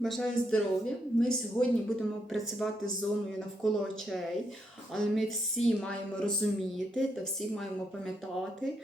Бажаю здоров'я. Ми сьогодні будемо працювати з зоною навколо очей, але ми всі маємо розуміти та всі маємо пам'ятати,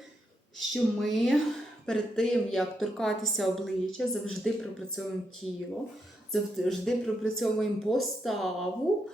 що ми перед тим, як торкатися обличчя, завжди пропрацьовуємо тіло, завжди пропрацьовуємо поставу,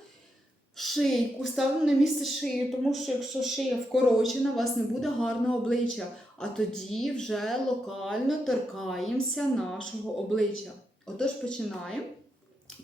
шийку, ставимо на місце шию, тому що якщо шия вкорочена, у вас не буде гарного обличчя, а тоді вже локально торкаємося нашого обличчя. Отож, починаємо.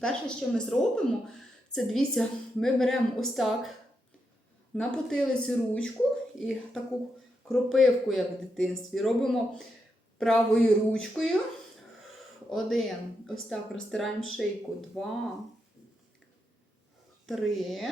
Перше, що ми зробимо, це дивіться, ми беремо ось так на потилицю ручку і таку кропивку, як в дитинстві, робимо правою ручкою. Один. Ось так розтираємо шийку. Два. Три.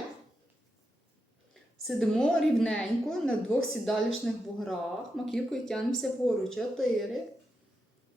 Сидимо рівненько на двох сідалішних буграх. Маківкою тягнемося вгору. Чотири.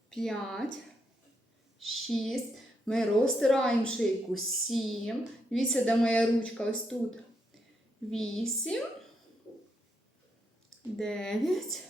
П'ять. Шість. Ми розтираємо шийку. Сім. Дивіться, де моя ручка ось тут. Вісім. Дев'ять.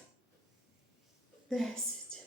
Десять.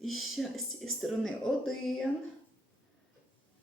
І ще з цієї сторони. Один.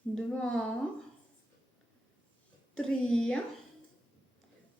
Два. Три.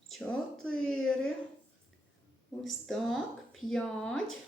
Чотири. Ось так. П'ять.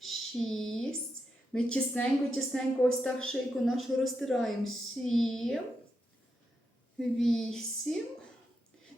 Шість. Ми тісненько-тісненько ось так шийку нашу розтираємо. Сім. Вісім.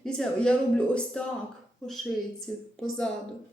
Дивіться, я роблю ось так по шийці, позаду.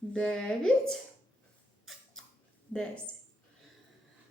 Дев'ять. Десять.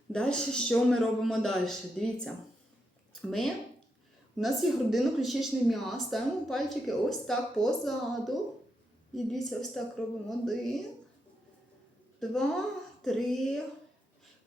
Далі що ми робимо далі? Дивіться. Ми, у нас є грудино-ключичний м'яз, ставимо пальчики ось так позаду. І дивіться, ось так робимо. Один, два, три.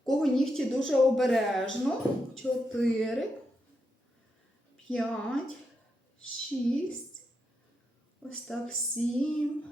Кого нігті дуже обережно. Чотири, п'ять, шість. Ось так сім.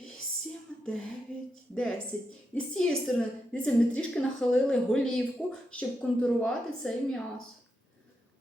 Вісім, дев'ять, десять. І з цієї сторони, дивіться, ми трішки нахилили голівку, щоб контурувати цей м'яз.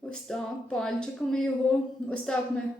Ось так, пальчиками його. Ось так ми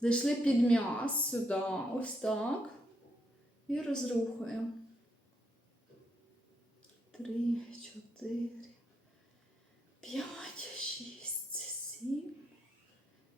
зайшли під м'яз сюди. Ось так. І розрухуємо. Три, чотири, п'ять, шість, сім,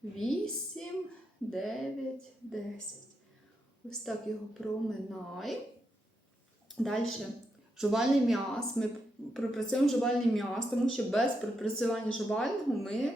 вісім, дев'ять, десять. Ось так його проминай. Далі. Жувальний м'яз. Ми пропрацюємо жувальний м'яз, тому що без пропрацювання жувального ми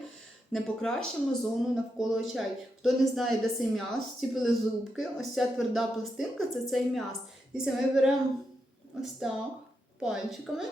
не покращимо зону навколо очей. Хто не знає, де цей м'яз, стіпили зубки. Ось ця тверда пластинка це цей м'яз. Дивіться, ми беремо ось так пальчиками.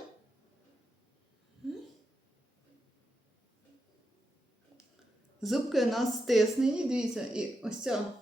Зубки у нас стиснені, дивіться, і ось ця.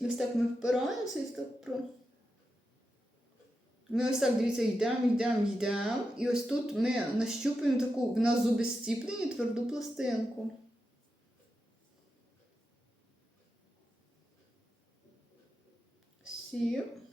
Ось так ми впираємося і так про. Ми ось так, дивіться, йдемо, йдемо, йдемо. І ось тут ми нащупуємо таку, в нас зуби стіплені тверду пластинку. Сім.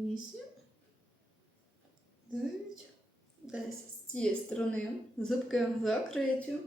Вісім. Дев'ять. Десять. З цієї сторони. Зубки закриті.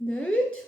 Дев'ять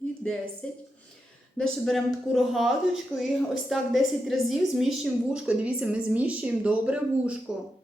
і десять. Далі беремо таку рогаточку і ось так 10 разів зміщуємо вушко. Дивіться, ми зміщуємо добре вушко.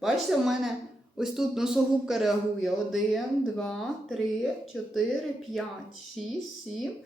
Бачите, у мене ось тут носогубка реагує. Один, два, три, чотири, п'ять, шість, сім,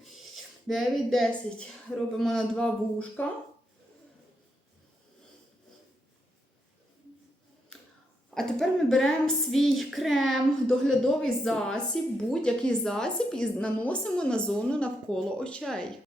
дев'ять, десять. Робимо на два вушка. А тепер ми беремо свій крем, доглядовий засіб, будь-який засіб і наносимо на зону навколо очей.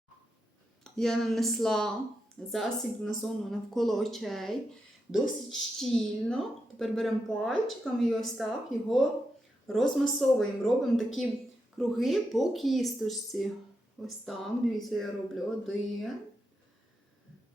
Я нанесла засіб на зону навколо очей досить щільно. Тепер беремо пальчиками і ось так його розмасовуємо. Робимо такі круги по кісточці. Ось так. Дивіться, я роблю один,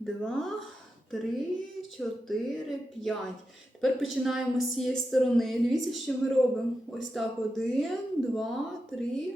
два, три, чотири, п'ять. Тепер починаємо з цієї сторони. Дивіться, що ми робимо. Ось так. Один, два, три,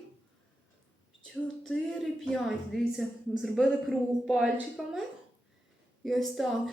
чотири, п'ять. Дивіться, зробили круг пальчиками. І ось так.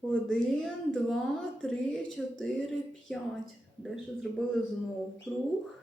Один, два, три, чотири, п'ять. Далі зробили знов круг.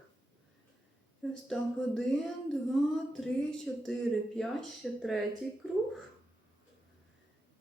Ось так, один, два, три, чотири, п'ять, ще третій круг.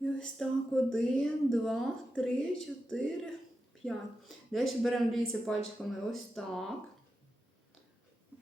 І ось так, один, два, три, чотири, п'ять. Далі беремо, дивіться, пальчиками ось так.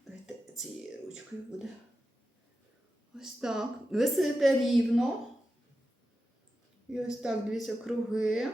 Дайте цією ручкою буде. Ось так. Ви сидите рівно. І ось так, дивіться, круги.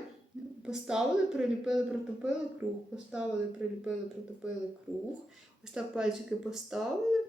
Поставили, приліпили, протопили круг. Поставили, приліпили, протопили круг. Ось так пальчики поставили,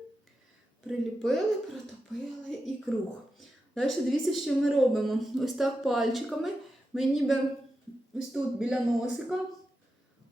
приліпили, протопили і круг. Далі дивіться, що ми робимо. Ось так пальчиками. Ми ніби ось тут біля носика.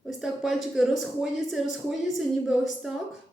Ось так пальчики розходяться, розходяться, ніби ось так.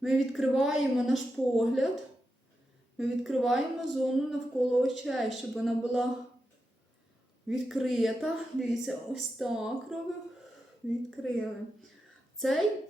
Ми відкриваємо наш погляд. Ми відкриваємо зону навколо очей, щоб вона була відкрита. Дивіться, ось так робимо. Відкрили. Цей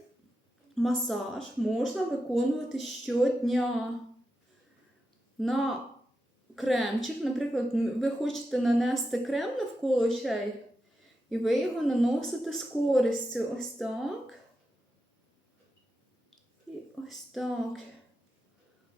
масаж можна виконувати щодня. На кремчик, наприклад, ви хочете нанести крем навколо очей, і ви його наносите з користю. Ось так. І ось так.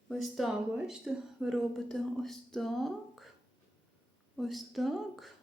Ось так, бачите, ви робите ось так. Ось так.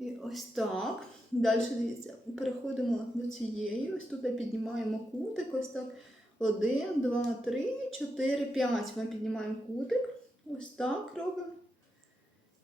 І ось так. Далі дивіться, переходимо до цієї. Ось тут піднімаємо кутик. Ось так. Один, два, три, чотири, п'ять. Ми піднімаємо кутик. Ось так робимо.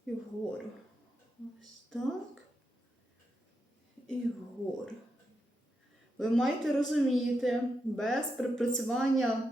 І вгору. Ось так. І вгору. Ви маєте розуміти, без припрацювання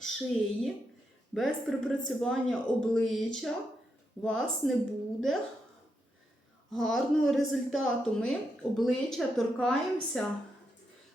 шиї, без припрацювання обличчя у вас не буде гарного результату. Ми обличчя торкаємося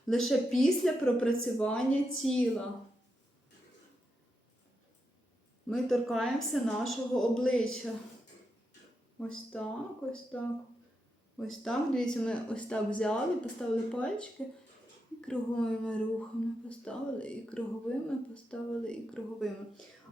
лише після пропрацювання тіла. Ми торкаємося нашого обличчя. Ось так, ось так. Ось так. Дивіться, ми ось так взяли, поставили пальчики і круговими рухами поставили, і круговими поставили, і круговими.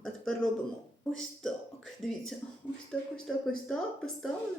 А тепер робимо ось так. Дивіться, ось так, ось так, ось так поставили.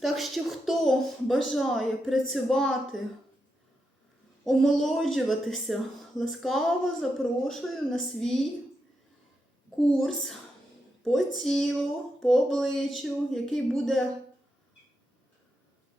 Так що, хто бажає працювати, омолоджуватися, ласкаво запрошую на свій курс по тілу, по обличчю, який буде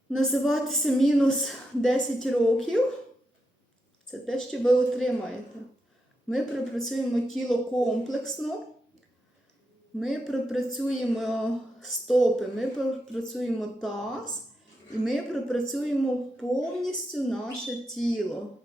називатися мінус 10 років. Це те, що ви отримаєте. Ми пропрацюємо тіло комплексно. Ми пропрацюємо стопи, ми пропрацюємо таз, і ми пропрацюємо повністю наше тіло.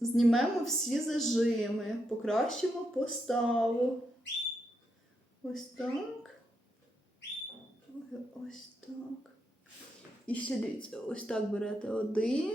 Знімемо всі зажими, покращимо поставу. Ось так. Ось так. І ще дивіться, ось так берете один,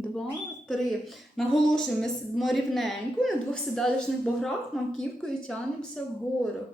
два, три. Наголошую, ми сидимо рівненько на двох сідалішних бограх, маківкою тягнемося вгору.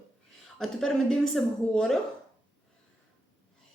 А тепер ми дивимося вгору.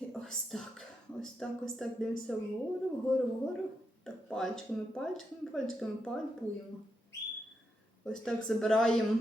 І ось так. Ось так, ось так дивимося вгору, вгору, вгору. Так, пальчиками, пальчиками, пальчиками пальпуємо. Ось так забираємо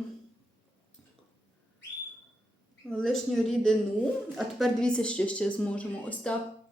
лишню рідину. А тепер дивіться, що ще зможемо. Ось так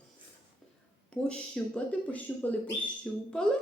пощупати, пощупали, пощупали.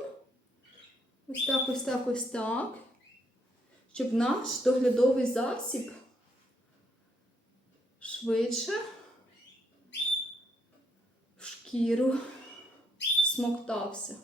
Ось так, ось так, ось так. Щоб наш доглядовий засіб швидше в шкіру смоктався.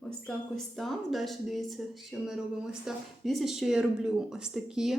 Ось так, ось так. Далі дивіться, що ми робимо. Ось так. Дивіться, що я роблю. Ось такі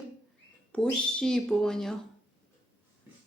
пощіпування.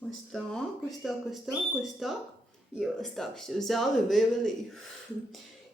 Ось так, ось так, ось так, ось так. І ось так все взяли, вивели.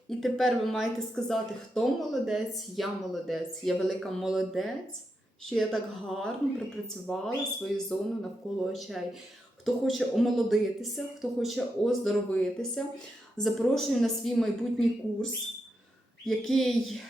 І, тепер ви маєте сказати, хто молодець, я молодець. Я велика молодець, що я так гарно пропрацювала свою зону навколо очей. Хто хоче омолодитися, хто хоче оздоровитися, запрошую на свій майбутній курс, який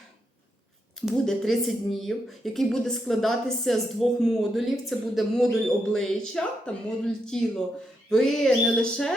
буде 30 днів, який буде складатися з двох модулів. Це буде модуль обличчя та модуль тіло. Ви не лише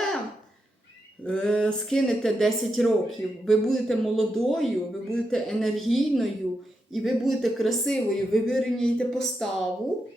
скинете 10 років, ви будете молодою, ви будете енергійною, і ви будете красивою, ви вирівняєте поставу,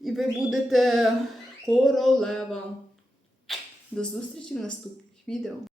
і ви будете королева. До зустрічі в наступних відео.